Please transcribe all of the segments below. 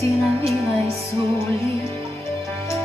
sinahingay sulit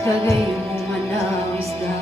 Dagayo mo manawis da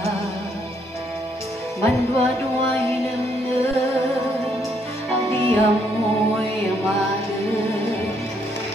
Mandwa-dwa hinanggan Ang diya mo'y amalan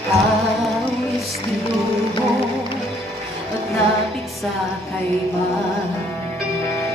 Awis dilubo At napiksa kay man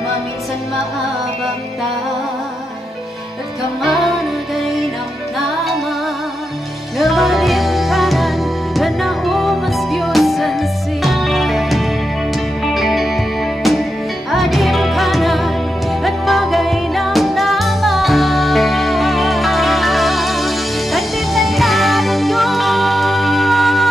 Maminsan mahabang tao.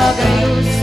magrinhos.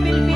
Philippines.